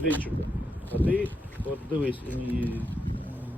Глінчику, а ти от дивись,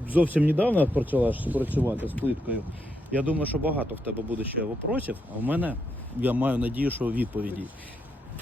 зовсім недавно почала ж працювати з плиткою. Я думаю, що багато в тебе буде ще вопросів, а в мене я маю надію, що відповіді.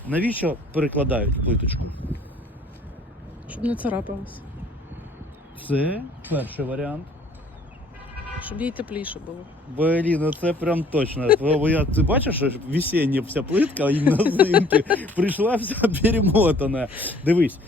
Навіщо перекладають плиточку? Щоб не царапалось. Це перший варіант. Щоб їй тепліше було. Блін, ну це прям точно. Бо я, ти бачиш, що весення вся плитка іменно з ринки прийшла вся перемотана. Дивись,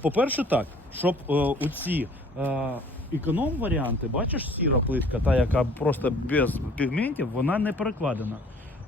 по-перше, так, щоб е, оці е, економ варіанти, бачиш, сіра плитка, та яка просто без пігментів, вона не перекладена.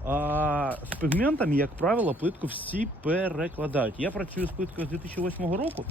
А з пігментами, як правило, плитку всі перекладають. Я працюю з плиткою з 2008 року,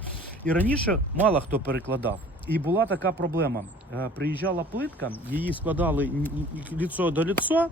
і раніше мало хто перекладав. І була така проблема. Е, Приїжджала плитка, її складали н- до лица,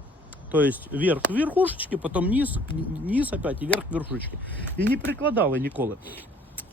то есть вверх к верхушечке, потом низ, опять і вверх к верхушечке. І не прикладали ніколи.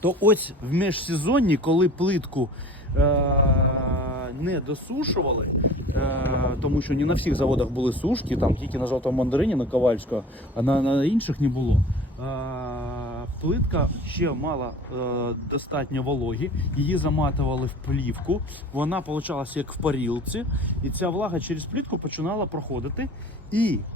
То ось в межсезонні, коли плитку е- не досушували, е- тому що не на всіх заводах були сушки, там тільки на жовтому мандарині, на Ковальського, а на, на інших не було. Е- плитка ще мала е- достатньо вологі, її заматували в плівку, вона получалася як в парілці, і ця влага через плитку починала проходити. І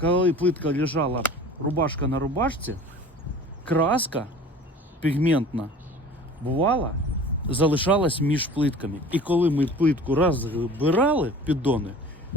коли плитка лежала рубашка на рубашці, краска пігментна бувала, залишалась між плитками. І коли ми плитку розбирали піддони,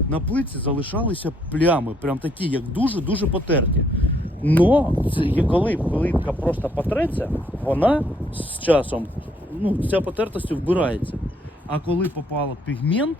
на плитці залишалися плями, прям такі, як дуже-дуже потерті. Но коли плитка просто потреться, вона з часом, ну, ця потертость вбирається. А коли попало пігмент,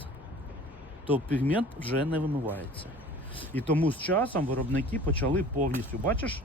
то пігмент вже не вимивається. І тому з часом виробники почали повністю, бачиш,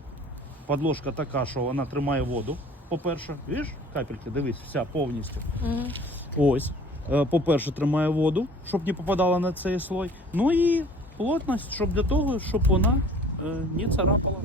подложка така, що вона тримає воду. По-перше, видиш, капельки, дивись, вся повністю. Угу. Ось. Е, По-перше, тримає воду, щоб не попадала на цей слой. Ну і плотність, щоб для того, щоб вона е, не царапала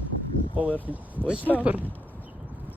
поверхню. Ось так. Супер.